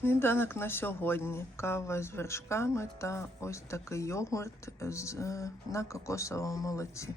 Сніданок на сьогодні. Кава з вершками та ось такий йогурт з, е, на кокосовому молоці.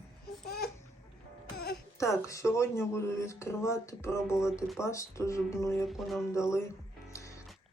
Так, сьогодні буду відкривати, пробувати пасту зубну, яку нам дали,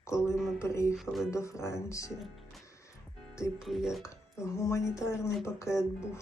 коли ми приїхали до Франції. Типу, як гуманітарний пакет був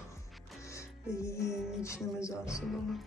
з гігієнічними засобами.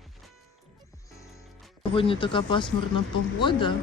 Сьогодні така пасмурна погода.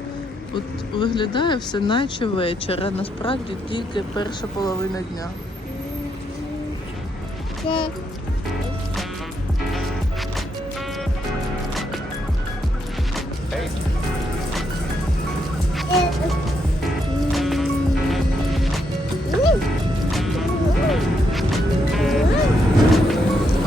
От виглядає все наче вечір, а насправді тільки перша половина дня.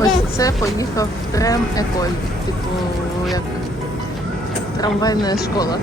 Ось це поїхав трем Еколь, типу як трамвайна школа.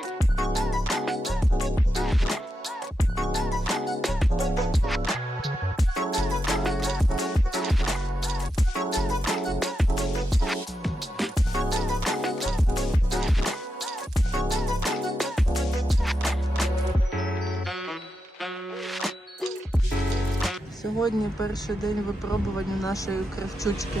Сьогодні перший день випробування нашої кравчучки.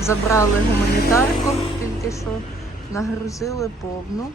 Забрали гуманітарку, тільки що нагрузили повну.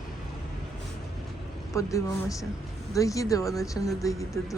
Подивимося, доїде вона чи не доїде до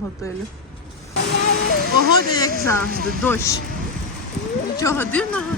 готелю. Погода, як завжди, дощ. Нічого дивного.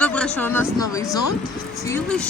Добре, що у нас новий зонт, цілий.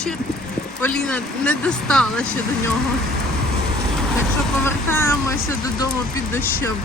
Поліна не достала ще до нього. Так що повертаємося додому під дощем.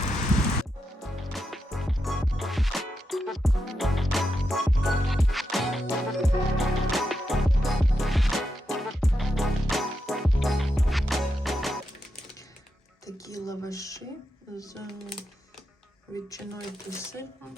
Ветчиною та сиром.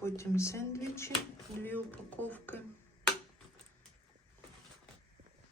Потім сендвічі, дві упаковки.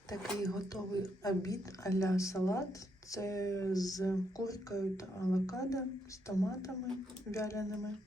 Такий готовий обід а-ля салат. Це з куркою та авокадо, з томатами вяляними.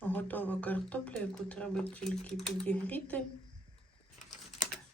Готова картопля, яку треба тільки підігріти.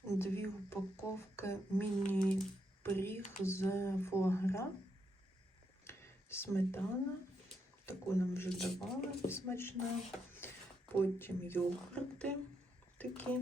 Дві упаковки міні-пиріг з фуагра, сметана. Таку нам вже давали смачна. Потім йогурти такі.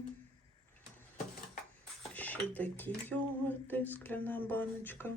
Ще такі йогурти, скляна баночка.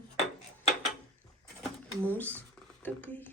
Мус такий,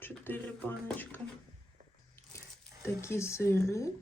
4 баночки. Такі сири,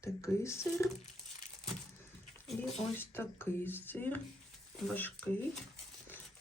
такий сир. І ось такий сир. Важкий,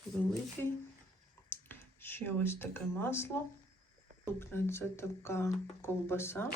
великий. Ще ось таке масло. Наступне це така ковбаса.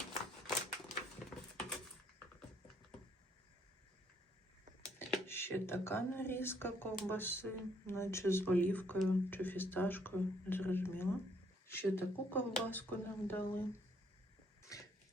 Ще така нарізка ковбаси, наче з олівкою чи фісташкою, зрозуміло. Ще таку ковбаску нам дали.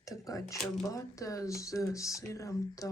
Така чабата з сиром та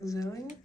зелені.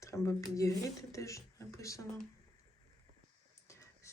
Треба підігріти теж написано.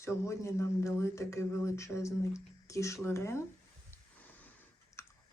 Сьогодні нам дали такий величезний кіш Лорен.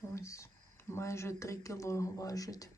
Ось, майже 3 кіло важить.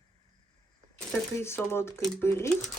Такий солодкий пиріг.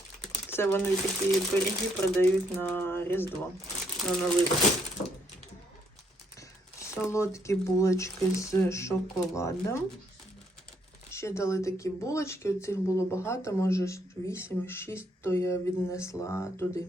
Це вони такі пиріги продають на Різдво, на Новий. Солодкі булочки з шоколадом. Ще дали такі булочки, у цих було багато, може 8-6, то я віднесла туди.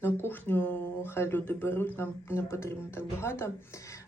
На кухню хай люди беруть, нам не потрібно так багато.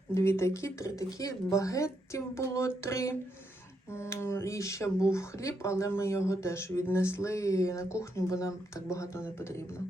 Дві такі, три такі. Багеттів було три. І ще був хліб, але ми його теж віднесли на кухню, бо нам так багато не потрібно.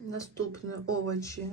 Наступне овочі: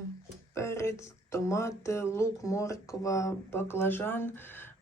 перець, томати, лук, морква, баклажан,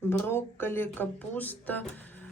брокколі, капуста,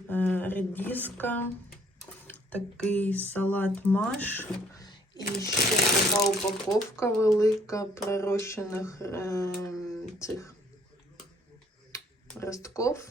е, редиска, такий салат маш. І ще така упаковка велика пророщених е, цих ростков.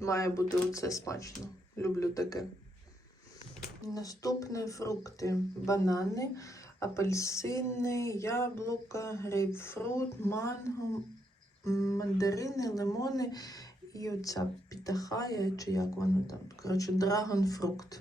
Має бути оце смачно. Люблю таке. Наступне фрукти. Банани, апельсини, яблука, грейпфрут, манго, мандарини, лимони і оця пітахая, чи як воно там. Коротше, драгонфрукт.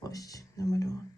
Ось намальовано.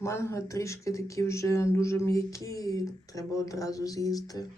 Манго трішки такі вже дуже м'які, треба одразу з'їсти.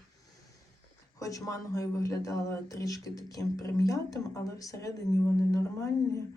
Хоч манго і виглядало трішки таким прим'ятим, але всередині вони нормальні.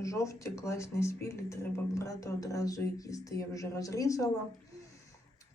Жовті, класні спілі, треба брати одразу і їсти. Я вже розрізала.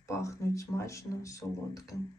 Пахнуть смачно, солодким.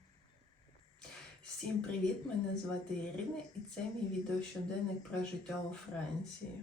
Всім привіт! Мене звати Ірина і це мій відео щоденник про життя у Франції.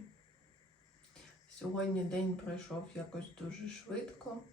Сьогодні день пройшов якось дуже швидко.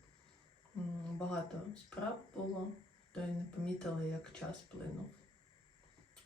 Багато справ було, то й не помітила, як час плинув.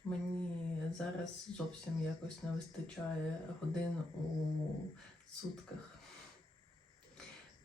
Мені зараз зовсім якось не вистачає годин у сутках.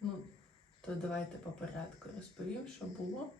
Ну, то давайте по порядку розповім, що було.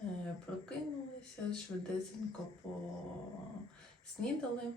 Е, Прокинулися, швидесенько поснідали.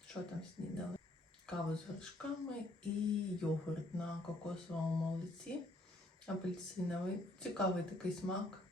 Що там снідали? Каву з вершками і йогурт на кокосовому молоці апельсиновий. Цікавий такий смак.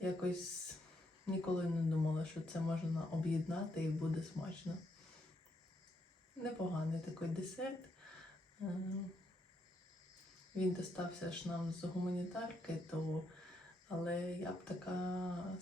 Якось ніколи не думала, що це можна об'єднати і буде смачно. Непоганий такий десерт. Е, Він достався ж нам з гуманітарки, то але я б така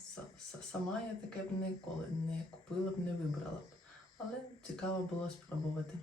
сама я таке б ніколи не купила б, не вибрала б. Але цікаво було спробувати.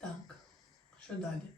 Так, що далі?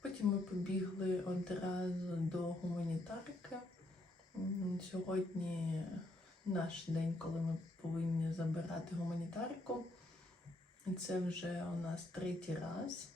Потім ми побігли одразу до гуманітарки. Сьогодні наш день, коли ми повинні забирати гуманітарку. Це вже у нас третій раз.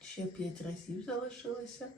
Ще п'ять разів залишилося.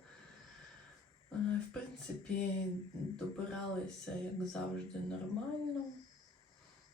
Е, В принципі, добиралися, як завжди, нормально.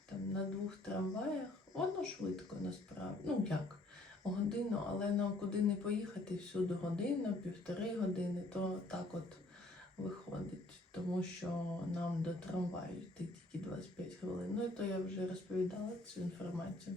Там на двох трамваях. Воно швидко насправді. Ну як, годину, але нам куди не поїхати, всюди година, півтори години, то так от виходить. Тому що нам до трамваю йти тільки 25 хвилин. Ну і то я вже розповідала цю інформацію.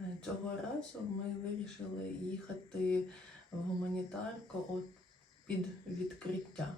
Е, Цього разу ми вирішили їхати в гуманітарку от під відкриття.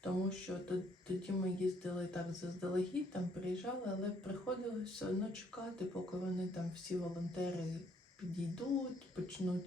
Тому що тоді ми їздили так заздалегідь, там приїжджали, але приходилось все одно чекати, поки вони там всі волонтери підійдуть, почнуть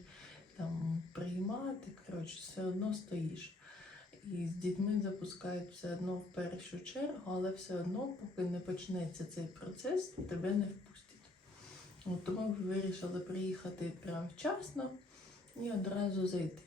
там приймати. Коротше, все одно стоїш. І з дітьми запускають все одно в першу чергу, але все одно, поки не почнеться цей процес, тебе не впустять. От тому вирішили приїхати прямо вчасно і одразу зайти.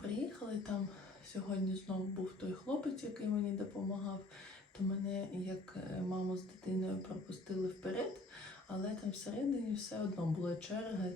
Приїхали там. Сьогодні знову був той хлопець, який мені допомагав. То мене, як е, маму з дитиною, пропустили вперед, але там всередині все одно була черга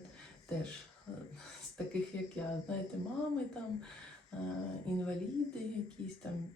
теж е, з таких, як я, знаєте, мами там, е, інваліди, якісь там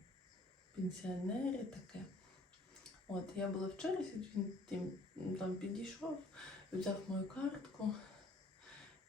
пенсіонери, таке. От я була в черзі, він тим, там підійшов, взяв мою картку,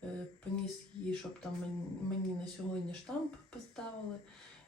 е, поніс її, щоб там мені, на сьогодні штамп поставили.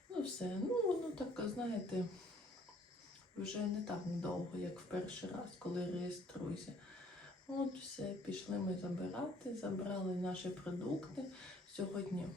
Ну, все. Ну, воно так, знаєте, вже не так довго, як в перший раз, коли реєструйся. От все, пішли ми забирати, забрали наші продукти. Сьогодні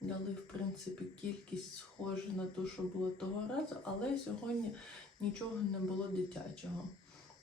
дали, в принципі, кількість схожу на ту, що було того разу, але сьогодні нічого не було дитячого.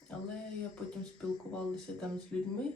Але я потім спілкувалася там з людьми,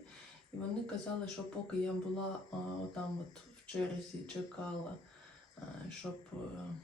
і вони казали, що поки я була а, там от в черзі, чекала, а, щоб е,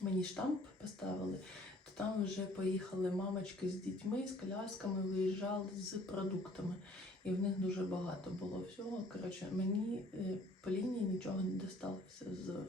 мені штамп поставили, то там вже поїхали мамочки з дітьми, з колясками, виїжджали з продуктами. І в них дуже багато було всього. Коротше, мені е, по лінії нічого не досталося з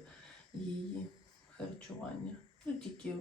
її харчування. Ну, тільки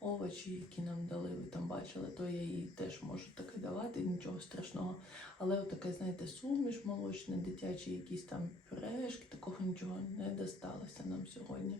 овочі, які нам дали, ви там бачили, то я їй теж можу таке давати, нічого страшного. Але отаке, знаєте, суміш молочне, дитячі, якісь там пюрешки, такого нічого не досталося нам сьогодні.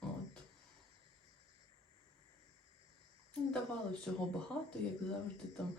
От. Давали всього багато, як завжди, там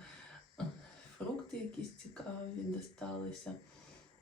е, фрукти якісь цікаві досталися.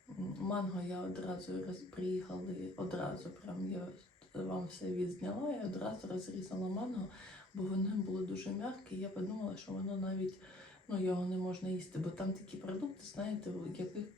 М, Манго я одразу роз... приїхали, одразу прям я вам все відзняла, я одразу розрізала манго, бо воно було дуже м'яке, і я подумала, що воно навіть ну, його не можна їсти, бо там такі продукти, знаєте, в яких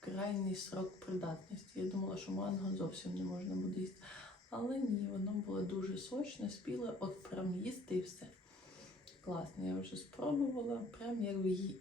крайній срок придатності. Я думала, що манго зовсім не можна буде їсти. Але ні, воно було дуже сочне, спіле, от прям їсти і все. Класно, я вже спробувала, прям як в Єгі...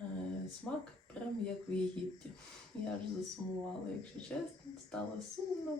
е, смак, прям як в Єгипті. Я ж засумувала, якщо чесно, стало сумно.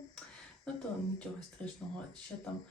Ну то нічого страшного. Ще там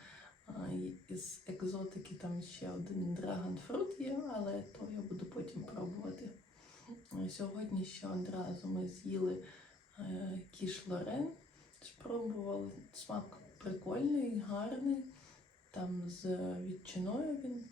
із екзотики там ще один драгонфрут є, але то я буду потім пробувати. Сьогодні ще одразу ми з'їли е, кіш Лорен, спробували. Смак прикольний, гарний. Там з відчиною він.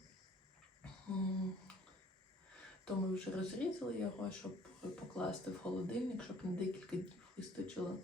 То ми вже розрізали його, щоб покласти в холодильник, щоб на декілька днів вистачило.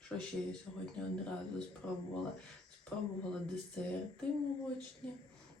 Що ще я сьогодні одразу спробувала? Спробувала десерти молочні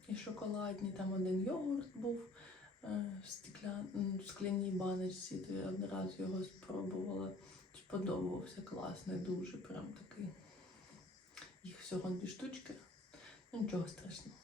і шоколадні. Там один йогурт був е, в, стекля... в скляній баночці, то я одразу його спробувала. Сподобався класний, дуже прям такий. Їх всього дві штучки. Ну, нічого страшного.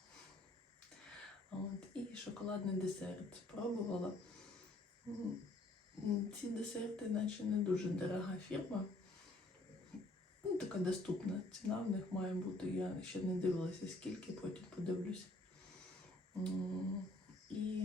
От, і шоколадний десерт спробувала. Ці десерти, наче не дуже дорога фірма. Ну, така доступна. Ціна в них має бути. Я ще не дивилася, скільки, потім подивлюся. І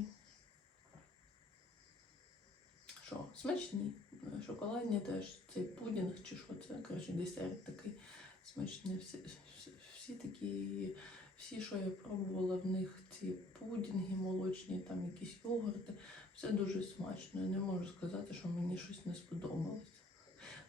що, смачні. Шоколадні теж цей пудінг чи що це, коротше, десерт такий смачний. Всі, всі, такі, всі, що я пробувала в них, ці пудінги молочні, там якісь йогурти, все дуже смачно. Я не можу сказати, що мені щось не сподобалось.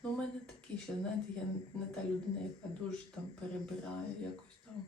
Ну, у мене такі ще, знаєте, я не, та людина, яка дуже там перебирає якось там.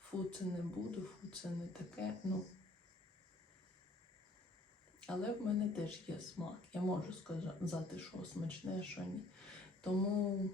Фу, це не буду, фу, це не таке. Ну. Але в мене теж є смак. Я можу сказати, що смачне, що ні. Тому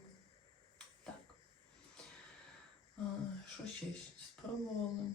що ще спробували?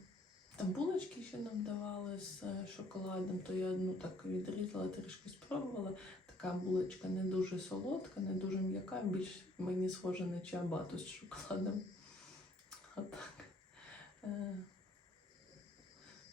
Там булочки ще нам давали з е, шоколадом, то я одну так відрізала, трішки спробувала. Така булочка не дуже солодка, не дуже м'яка, більш мені схожа на чиабату з шоколадом. Отак. Е,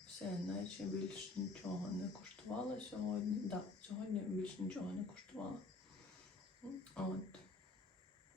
Все, наче більш нічого не куштувала сьогодні. Так, да, сьогодні більш нічого не куштувала. От.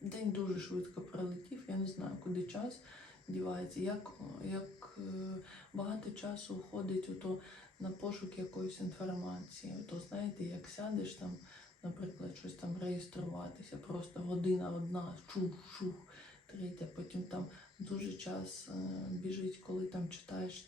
День дуже швидко пролетів, я не знаю, куди час дівається, як, як е, багато часу уходить ото на пошук якоїсь інформації. Ото знаєте, як сядеш там, наприклад, щось там реєструватися, просто година одна, чух-чух, третя, потім там дуже час е, біжить, коли там читаєш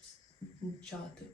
чати.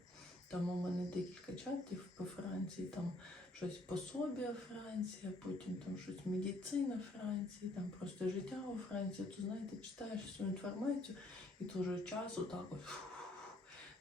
Там у мене декілька чатів по Франції, там щось пособія Франція, потім там щось медицина Франції, там просто життя у Франції. То знаєте, читаєш всю інформацію і теж час отак от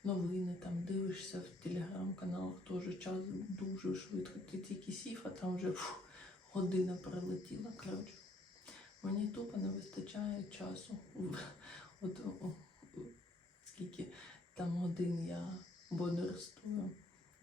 новини там дивишся в телеграм-каналах, теж час дуже швидко. Ти тільки сів, а там вже фу, година пролетіла. Коротше, мені тупо не вистачає часу. От о, скільки там годин я бодрствую.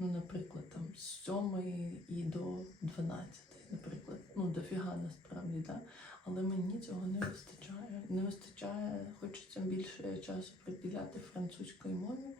Ну, наприклад, там з 7 і до 12, наприклад. Ну, дофіга насправді, так? Але мені цього не вистачає. Не вистачає, хочеться більше часу приділяти французькій мові.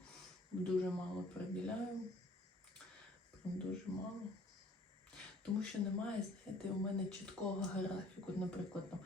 Дуже мало приділяю. Прям дуже мало. Тому що немає, знаєте, у мене чіткого графіку. Наприклад, там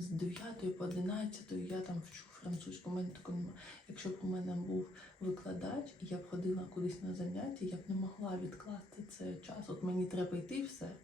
з 9 по 11 я там вчу французьку. У мене такого немає. Якщо б у мене був викладач, і я б ходила кудись на заняття, я б не могла відкласти це час. От мені треба йти все.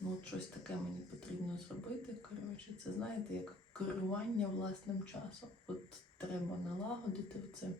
Ну, от щось таке мені потрібно зробити. Коротше, це знаєте, як керування власним часом. От треба налагодити це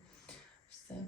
все.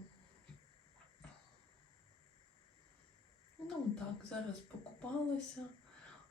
Ну так, зараз покупалася,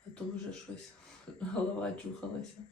а то вже щось голова чухалася.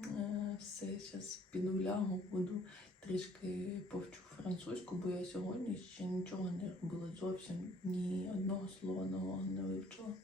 Е, Все, зараз піду лягу, буду трішки повчу французьку, бо я сьогодні ще нічого не робила зовсім, ні одного слова нового не вивчила.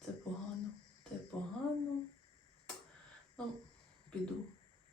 Це погано, це погано. Ну, піду,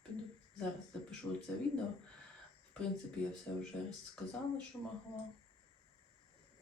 піду. Зараз запишу це відео. В принципі, я все вже розказала, що могла.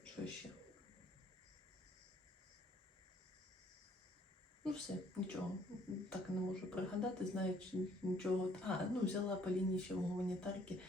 Що ще? Ну, все, нічого. Так не можу пригадати, знаючи нічого. А, ну взяла по лінії ще в гуманітарки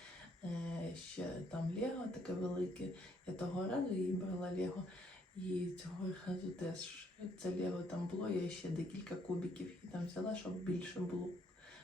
е, ще там Лего таке велике. Я того разу їй брала Лего. І цього разу теж це Лего там було. Я ще декілька кубиків її там взяла, щоб більше було,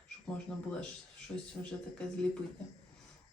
щоб можна було щось вже таке зліпити.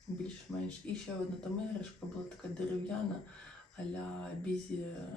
Більш-менш. І ще одна там іграшка була така дерев'яна, а-ля бізі е,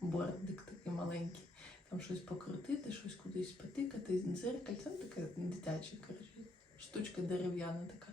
бордик такий маленький. Там щось покрутити, щось кудись потикати, дзеркальце, ну, таке дитяче, коротше, штучка дерев'яна така.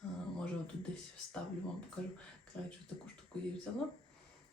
А, Може, отут десь вставлю, вам покажу. Коротше, таку штуку її взяла.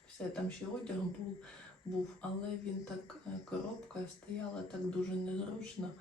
Все, там ще одяг був, був, але він так, е, коробка стояла так дуже незручно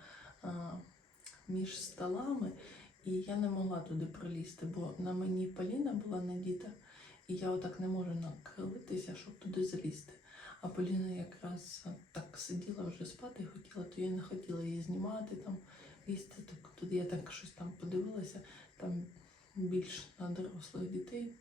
а, між столами, і я не могла туди пролізти, бо на мені Поліна була надіта, і я отак не можу накрилитися, щоб туди залізти. А Поліна якраз так сиділа вже спати хотіла, то я не хотіла її знімати там, лізти. Так, тут я так щось там подивилася, там більш на дорослих дітей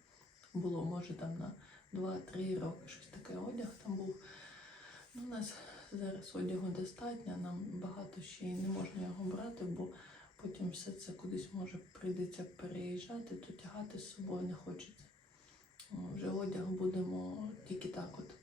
було, може там на 2-3 роки щось таке одяг там був. Ну, у нас зараз одягу достатньо, нам багато ще й не можна його брати, бо потім все це кудись може прийдеться переїжджати, то тягати з собою не хочеться. Вже одяг будемо тільки так, от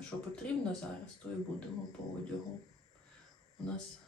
що потрібно зараз, то і будемо по одягу. У нас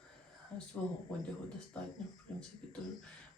е, свого одягу достатньо, в принципі, то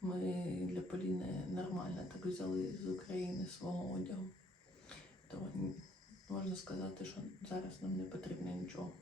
ми для Поліни нормально так взяли з України свого одягу. То можна сказати, що зараз нам не потрібно нічого.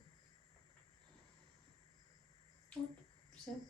От, все.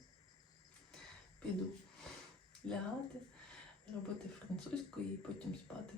Піду лягати, робити французькою і потім спати.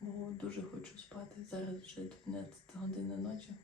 Бо дуже хочу спати. Зараз вже 12 години ночі.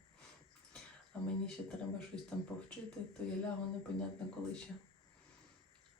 А мені ще треба щось там повчити, то я лягу непонятно коли ще.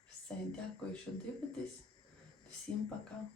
Все, дякую, що дивитесь. Всім пока.